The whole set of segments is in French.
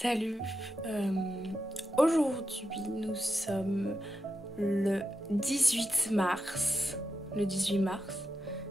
Salut, euh, aujourd'hui nous sommes le 18 mars, le 18 mars,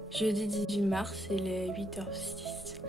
jeudi 18 mars, il est 8h06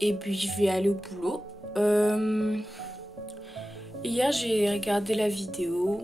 et puis je vais aller au boulot. Euh, hier j'ai regardé la vidéo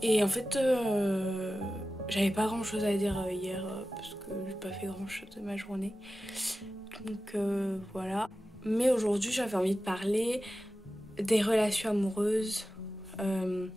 et en fait euh, j'avais pas grand chose à dire hier parce que j'ai pas fait grand chose de ma journée donc voilà. Mais aujourd'hui, j'avais envie de parler des relations amoureuses. Euh,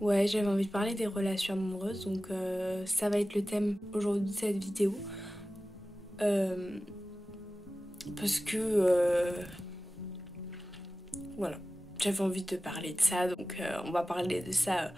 ouais, j'avais envie de parler des relations amoureuses. Donc, euh, ça va être le thème aujourd'hui de cette vidéo. Euh, parce que. voilà. J'avais envie de parler de ça. Donc, on va parler de ça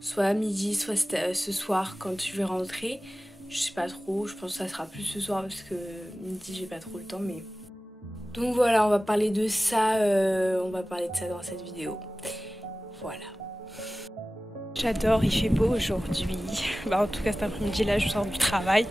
soit à midi, soit ce soir quand tu vais rentrer. Je sais pas trop. Je pense que ça sera plus ce soir parce que midi, j'ai pas trop le temps. Mais donc voilà, on va parler de ça, euh, on va parler de ça dans cette vidéo. Voilà. J'adore, il fait beau aujourd'hui. Bah, en tout cas cet après-midi là, je sors du travail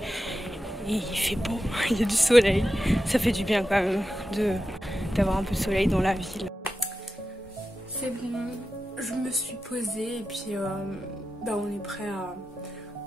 et il fait beau, il y a du soleil. Ça fait du bien quand même d'avoir un peu de soleil dans la ville. C'est bon, je me suis posée et puis euh, bah, on est prêt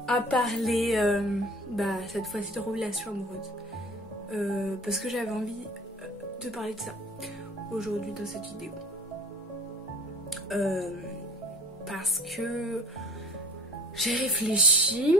à, parler euh, bah, cette fois-ci de relations amoureuses. parce que j'avais envie de parler de ça aujourd'hui dans cette vidéo. Euh, parce que j'ai réfléchi,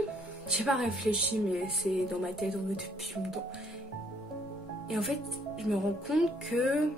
j'ai pas réfléchi mais c'est dans ma tête depuis longtemps. Et en fait, je me rends compte que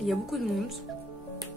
il y a beaucoup de monde,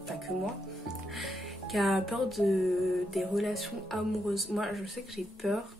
pas que moi, qui a peur de des relations amoureuses. Moi, je sais que j'ai peur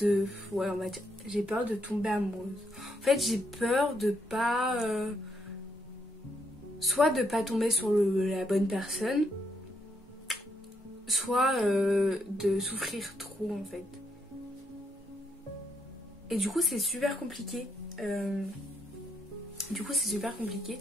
de ouais, on va dire j'ai peur de tomber amoureuse. En fait, j'ai peur de pas. Euh, soit de pas tomber sur la bonne personne, soit euh, de souffrir trop en fait. Et du coup, c'est super compliqué. Euh, du coup, c'est super compliqué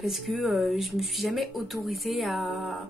parce que je me suis jamais autorisée à,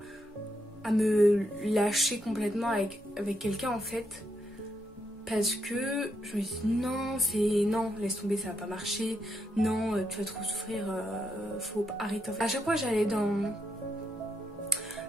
à me lâcher complètement avec, avec quelqu'un en fait parce que je me dis non c'est non laisse tomber ça va pas marcher. Non euh, tu vas trop souffrir euh, faut arrêter à chaque fois j'allais dans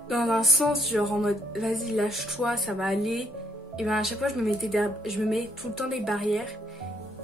dans un sens genre en mode vas-y lâche-toi ça va aller. Et ben à chaque fois je me mettais je me mets tout le temps des barrières.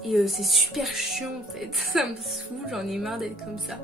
Et euh, c'est super chiant en fait. Ça me saoule j'en ai marre d'être comme ça.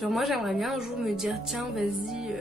Genre moi j'aimerais bien un jour me dire tiens vas-y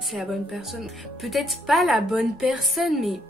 c'est la bonne personne. Peut-être pas la bonne personne mais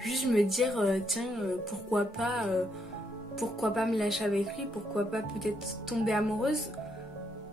juste me dire euh, tiens euh, pourquoi pas euh, pourquoi pas me lâcher avec lui pourquoi pas peut-être tomber amoureuse.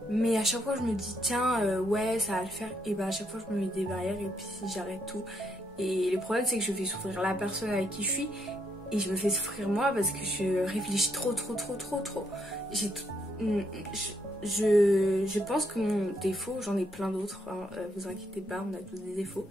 Mais à chaque fois je me dis tiens ouais ça va le faire. Et ben à chaque fois je me mets des barrières et puis j'arrête tout. Et le problème c'est que je fais souffrir la personne avec qui je suis et je me fais souffrir moi parce que je réfléchis trop trop trop trop trop. J'ai mm, je, je, pense que mon défaut, j'en ai plein d'autres, hein, vous inquiétez pas, on a tous des défauts.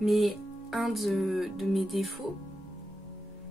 Mais un de, mes défauts,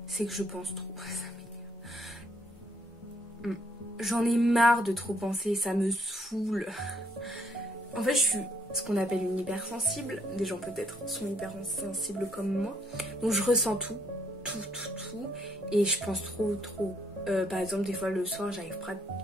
c'est que je pense trop. Hmm. J'en ai marre de trop penser, ça me saoule. En fait, je suis ce qu'on appelle une hypersensible. Des gens peut-être sont hypersensibles comme moi. Donc je ressens tout, tout, tout, tout. Et je pense trop, trop. Euh, par exemple, des fois le soir, j'arrive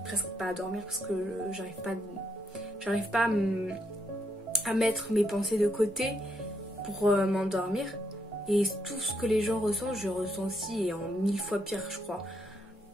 presque pas à dormir parce que j'arrive pas, j'arrive pas à mettre mes pensées de côté pour euh, m'endormir. Et tout ce que les gens ressentent, je ressens aussi et en mille fois pire, je crois.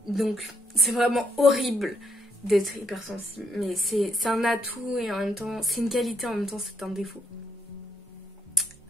Donc, c'est vraiment horrible d'être hypersensible. Mais c'est un atout et en même temps, c'est une qualité, en même temps, c'est un défaut.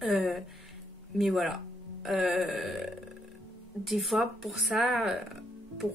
Euh, mais voilà. Euh, des fois, pour ça, pour,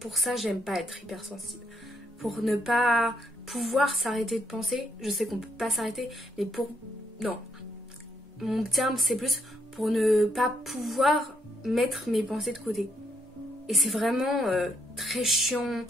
pour ça, j'aime pas être hypersensible. Pour ne pas pouvoir s'arrêter de penser, je sais qu'on peut pas s'arrêter, mais pour. Non, mon terme, c'est plus pour ne pas pouvoir mettre mes pensées de côté. Et c'est vraiment euh, très chiant.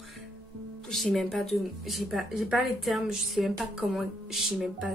J'ai même pas de. J'ai pas, j'ai pas les termes, je sais même pas comment. Je sais même pas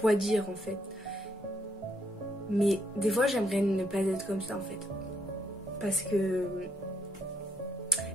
quoi dire en fait. Mais des fois, j'aimerais ne pas être comme ça en fait. Parce que.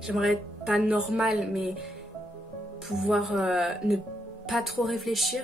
J'aimerais être pas normal, mais pouvoir euh, ne pas trop réfléchir.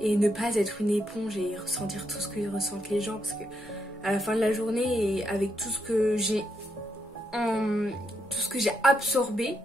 Et ne pas être une éponge et ressentir tout ce que ressentent les gens parce que à la fin de la journée et avec tout ce que j'ai tout ce que j'ai absorbé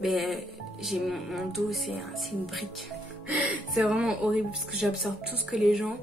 ben, j'ai mon, dos, c'est une brique. c'est vraiment horrible parce que j'absorbe tout ce que les gens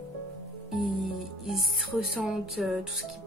ils, ils ressentent, euh, tout ce qui.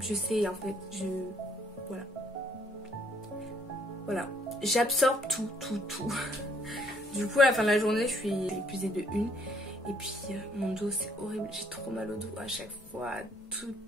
Je sais en fait, je. Voilà. Voilà. J'absorbe tout, tout, tout. du coup, à la fin de la journée, je suis épuisée de une. Et puis, euh, mon dos, c'est horrible. J'ai trop mal au dos à chaque fois.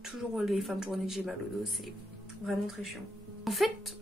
toujours les fins de journée que j'ai mal au dos, c'est vraiment très chiant. En fait,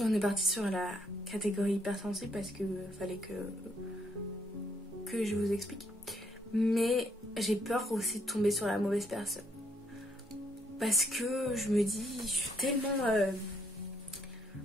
on est parti sur la catégorie hypersensible parce que fallait que, que je vous explique. Mais j'ai peur aussi de tomber sur la mauvaise personne. Parce que je me dis, je suis tellement, euh,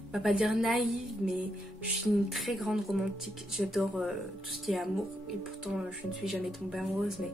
on va pas dire naïve, mais je suis une très grande romantique. J'adore euh, tout ce qui est amour. Et pourtant, je ne suis jamais tombée amoureuse, mais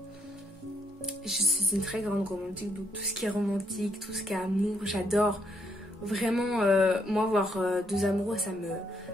je suis une très grande romantique. Donc tout ce qui est romantique, tout ce qui est amour, j'adore. Vraiment, euh, moi, voir deux amoureux, ça me,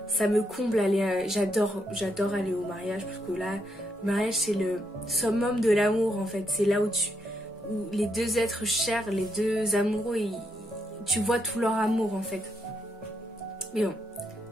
ça me comble. j'adore, j'adore aller au mariage parce que là, le mariage, c'est le summum de l'amour, en fait. C'est là où, tu, où les deux êtres chers, les deux amoureux, tu vois tout leur amour, en fait. Mais bon,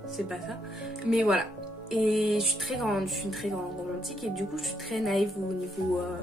c'est pas ça. Mais voilà. Et je suis très grande, je suis une très grande romantique et du coup, je suis très naïve au niveau euh,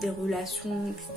des relations, etc.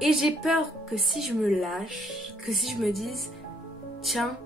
Et j'ai peur que si je me lâche, que si je me dise, tiens,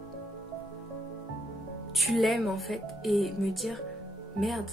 tu l'aimes en fait, et me dire, merde,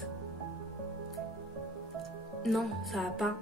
non, ça va pas.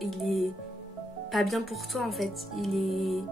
Il est pas bien pour toi en fait. Il est.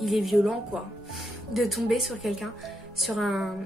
Il est violent quoi. De tomber sur quelqu'un, sur un.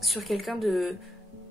Sur quelqu'un de.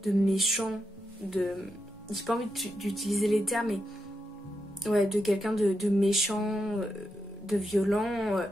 de méchant, de. J'ai pas envie d'utiliser les termes, mais. Ouais, de quelqu'un de, méchant, euh, de violent, euh,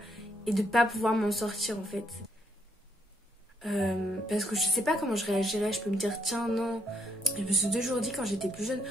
et de pas pouvoir m'en sortir en fait. Euh, parce que je sais pas comment je réagirais. Je peux me dire, tiens, non. Je me suis toujours dit quand j'étais plus jeune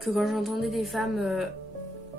que quand j'entendais des femmes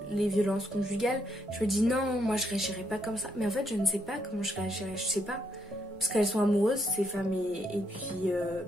les violences conjugales, je me dis non, moi je réagirais pas comme ça. Mais en fait, je ne sais pas comment je réagirais. Je sais pas. Parce qu'elles sont amoureuses, ces femmes. Et, puis, euh,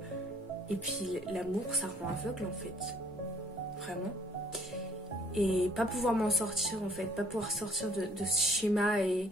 et puis l'amour, ça rend aveugle en fait. Vraiment. Et pas pouvoir m'en sortir en fait. Pas pouvoir sortir de, ce schéma et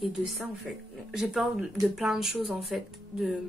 et de ça en fait. J'ai peur de, plein de choses en fait, de,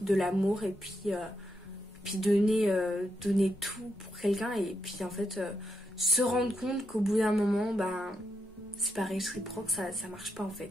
de l'amour et puis, euh, puis donner, euh, donner tout pour quelqu'un et puis en fait se rendre compte qu'au bout d'un moment, ben, c'est pareil, réciproque, ça, ça marche pas en fait.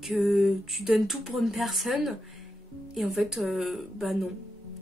Que tu donnes tout pour une personne et en fait, bah non,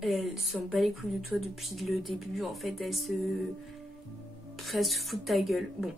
elle se sent pas les couilles de toi depuis le début en fait, elle se, elle se fout de ta gueule. Bon,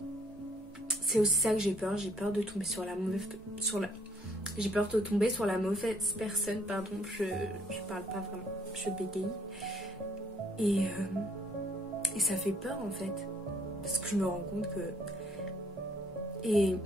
c'est aussi ça que j'ai peur. J'ai peur de tomber sur la mauvaise. Sur la... J'ai peur de tomber sur la mauvaise personne. Pardon, je, je parle pas vraiment. Je bégaye. Et, euh, et ça fait peur en fait. Parce que je me rends compte que. Et.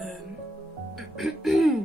Euh,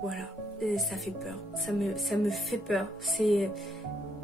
voilà. Ça fait peur. Ça me, ça me fait peur. C'est.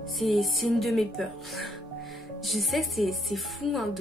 C'est une de mes peurs. je sais, c'est fou hein,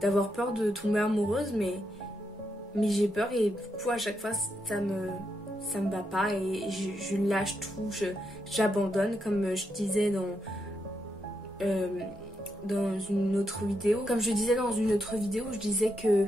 d'avoir peur de tomber amoureuse, mais, mais j'ai peur et du coup, à chaque fois, ça me, ça me va pas et je, lâche tout, j'abandonne, comme je disais dans, euh, dans une autre vidéo. Comme je disais dans une autre vidéo, je disais que,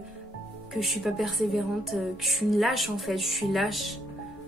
que je suis pas persévérante, euh, que je suis une lâche en fait, je suis lâche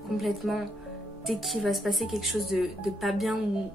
complètement. Dès qu'il va se passer quelque chose de, pas bien ou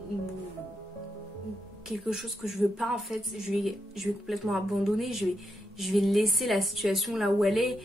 quelque chose que je veux pas en fait, je vais, je vais complètement abandonner, je vais, je vais laisser la situation là où elle est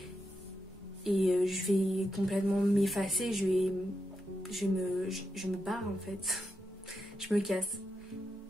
et euh, je vais complètement m'effacer, je vais, je me, je, me barre en fait, je me casse.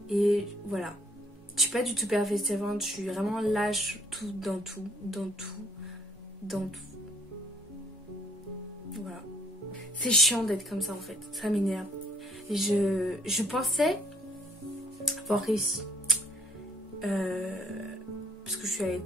Et voilà, je suis pas du tout persévérante, je suis vraiment lâche tout dans tout, dans tout, dans tout. Voilà. C'est chiant d'être comme ça en fait, ça m'énerve. Je, je pensais avoir réussi. Euh, parce que je suis allée,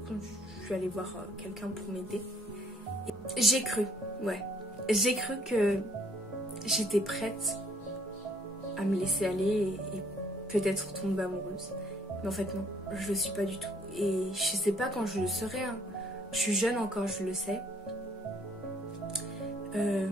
je suis allée voir euh, quelqu'un pour m'aider. J'ai cru, ouais. J'ai cru que j'étais prête à me laisser aller et, peut-être tomber amoureuse. Mais en fait, non, je le suis pas du tout. Et je sais pas quand je le serai. Hein. Je suis jeune encore, je le sais. Euh,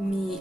mais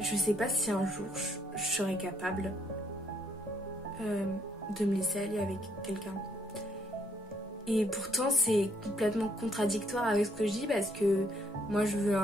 je sais pas si un jour je serai capable euh, de me laisser aller avec quelqu'un. Et pourtant, c'est complètement contradictoire avec ce que je dis parce que moi, je veux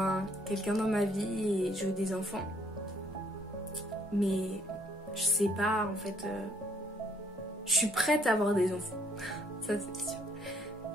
quelqu'un dans ma vie et je veux des enfants. Mais je sais pas, en fait. Euh, je suis prête à avoir des enfants. Ça, c'est sûr.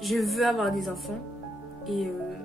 Je veux avoir des enfants et euh,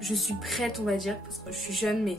je suis prête, on va dire, parce que je suis jeune, mais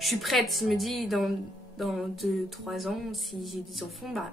je suis prête. Si je me dis dans, dans 2-3 ans, si j'ai des enfants, bah.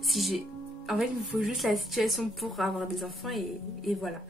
Si j'ai en fait, il me faut juste la situation pour avoir des enfants et, voilà.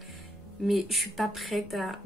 Mais je suis pas prête à,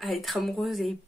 à, être amoureuse et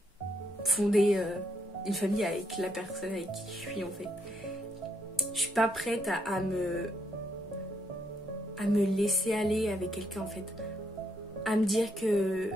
fonder euh, une famille avec la personne avec qui je suis en fait. Je suis pas prête à, me à me laisser aller avec quelqu'un en fait. À me dire que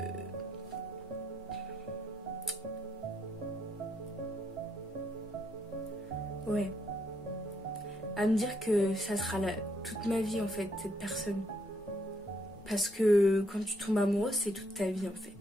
ouais à me dire que ça sera toute ma vie en fait, cette personne. Parce que quand tu tombes amoureux, c'est toute ta vie en fait.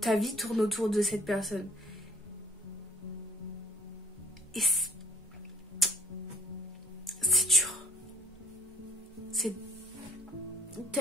Ta vie tourne autour de cette personne.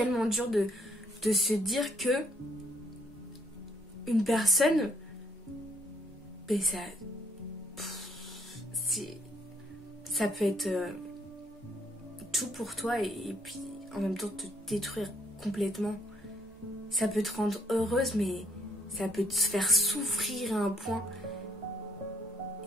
Tellement dur de, de se dire que une personne, ben ça, ça peut être euh, tout pour toi et, puis en même temps te détruire complètement. Ça peut te rendre heureuse, mais ça peut te faire souffrir à un point.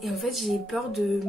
Et en fait, j'ai peur de.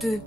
de.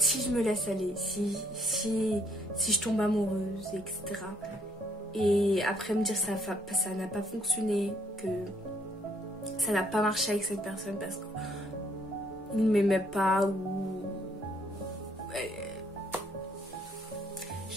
Si je me laisse aller, si, si, si je tombe amoureuse, etc. Et après me dire ça ça n'a pas fonctionné, que ça n'a pas marché avec cette personne parce que il ne m'aimait pas ou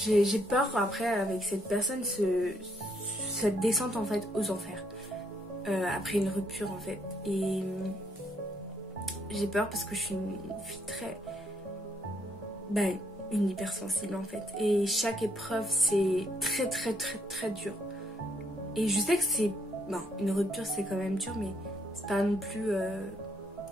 j'ai peur après avec cette personne ce, cette descente en fait aux enfers. Euh, après une rupture en fait. Et j'ai peur parce que je suis une fille très ben, une hypersensible en fait et chaque épreuve c'est très très très très dur et je sais que c'est bon une rupture c'est quand même dur mais c'est pas non plus euh,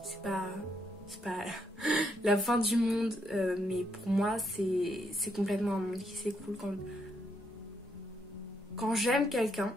c'est pas c'est pas la fin du monde, euh, mais pour moi, c'est complètement un monde qui s'écoule quand, quand j'aime quelqu'un,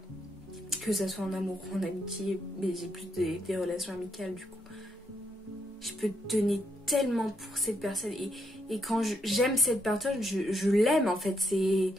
que ce soit en amour ou en amitié, mais j'ai plus des, relations amicales du coup. Je peux donner tellement pour cette personne et, et quand j'aime cette personne, je, je l'aime en fait. C'est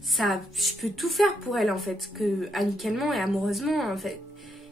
ça, je peux tout faire pour elle en fait, que amicalement et amoureusement en fait.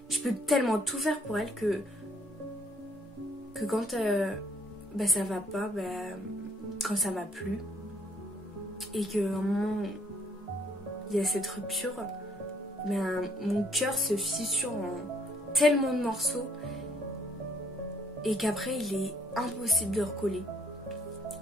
Je peux tellement tout faire pour elle que que quand euh, bah, ça va pas, bah, quand ça va plus, et qu'à un moment il y a cette rupture, ben, mon cœur se fissure en tellement de morceaux et qu'après il est impossible de recoller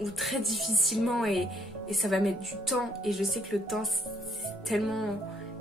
ou très difficilement et, ça va mettre du temps et je sais que le temps c'est tellement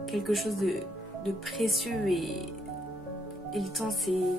quelque chose de, précieux et, et le temps c'est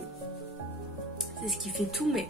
c'est ce qui fait tout, mais,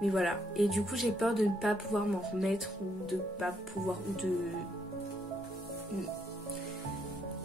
mais voilà. Et du coup, j'ai peur de ne pas pouvoir m'en remettre ou de pas pouvoir. ou de.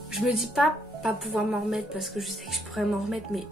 Je me dis pas pas pouvoir m'en remettre parce que je sais que je pourrais m'en remettre, mais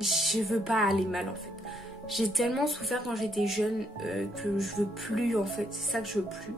je veux pas aller mal en fait. J'ai tellement souffert quand j'étais jeune euh, que je veux plus en fait. C'est ça que je veux plus.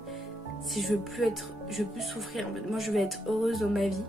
Si je veux plus être, je veux plus souffrir. Moi, je veux être heureuse dans ma vie.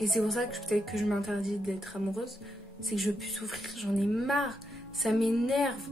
Et c'est pour ça que peut-être que je m'interdis d'être amoureuse c'est que je veux plus souffrir, j'en ai marre, ça m'énerve.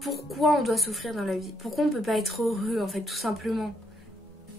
Pourquoi on doit souffrir dans la vie? Pourquoi on peut pas être heureux en fait, tout simplement?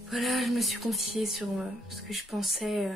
Voilà, je me suis confiée sur euh, ce que je pensais euh,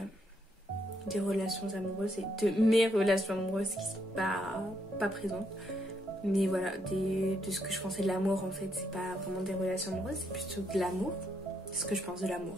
des relations amoureuses et de mes relations amoureuses qui sont pas, pas présentes. Mais voilà, de ce que je pensais de l'amour en fait, c'est pas vraiment des relations amoureuses, c'est plutôt de l'amour. C'est ce que je pense de l'amour.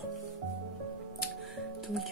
Donc,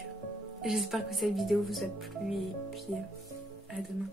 j'espère que cette vidéo vous a plu et puis. À demain.